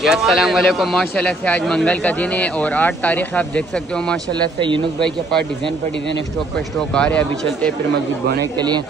जी वालेकुम माशाल्लाह से आज मंगल का दिन है और आठ तारीख आप देख सकते हो, माशाल्लाह से यूनुस भाई के पास डिज़ाइन पर डिज़ाइन स्टॉक पर स्टॉक आ रहे हैं। अभी चलते हैं फिर मस्जिद बोने के लिए।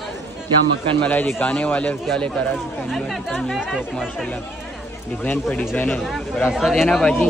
क्या मक्खन मलाई दिखाने वाले और क्या लेकर आ चुके हैं? स्टॉक माशाल्लाह। डिज़ाइन पर डिज़ाइन है। रास्ता देना भाजी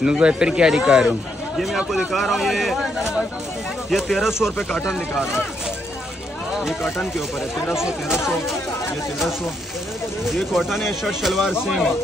यूनुस भाई, फिर क्या दिखा रहा हूँ? ये मैं आपको दिखा रहा हूँ, ये ये तेरह सौ रुपये काटन दिखा रहा हूँ। ये कॉटन के ऊपर है, तेरह सौ तेरह सौ, ये तेरह सौ। ये कॉटन है शर्ट शलवार सेम है।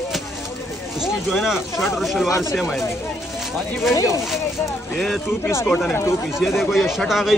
इसकी जो है ना शर्ट और शलवार सेम आएगी। ये टू पीस कॉटन है टू पीस ये देखो ये शर्ट आ गई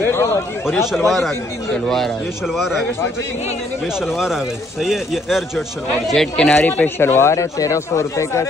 और ये शलवार आ गई। शलवार ये शलवार आ गई। ये शलवार आ गई। सही है ये एयर जेट शलवार। जेट किनारे पे शलवार है तेरह सौ रुपए का ये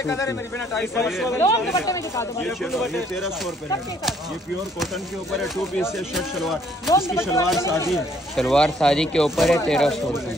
ये तेरह सौ रुपये ये प्योर कॉटन के ऊपर है टू पीस है शर्ट शलवार। इसकी शलवार शादी है। शलवार शादी के ऊपर है तेरह सौ रुपए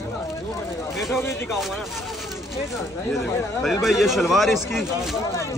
ये देखो। खलील भाई ये शलवार इसकी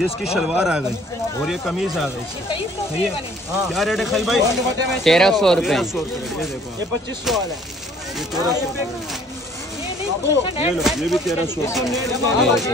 ये इसकी शलवार आ गई और ये कमीज आ गई इसकी। सही है? क्या रेट है खलील भाई? तेरह सौ तेरह सौ रुपये ये देखो। ये पच्चीस सौ वाला ये तेरह सौ। ये लो ये भी तेरह सौ। रुपये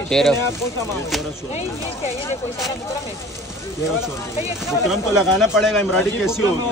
तेरह तेरह सौ। तेरह सौ। बुकरम तो लगाना पड़ेगा इमराडी कैसी होगी।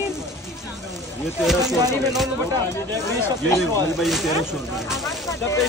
ये तेरह सौ ये खलील भाई ये तेरह सौ रुपये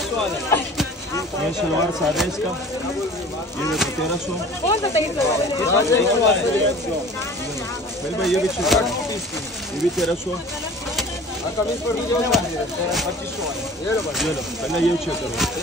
ये शलवार सादा है इसका। ये देखो तेरह सौ। खलील भाई ये भी शलवार ये भी तेरह सौ। ये ये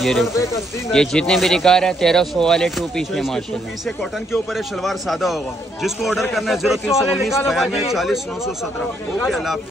ये देखो ये जितने भी रिकार है तेरह सौ वाले टू पीस है टू पीस है। कॉटन के ऊपर है शलवार सादा होगा। जिसको ऑर्डर करना है ज़ीरो तीन सौ उन्नीस बयानवे चालीस नौ सौ सत्रह। ओके अल्लाह हाफिज़।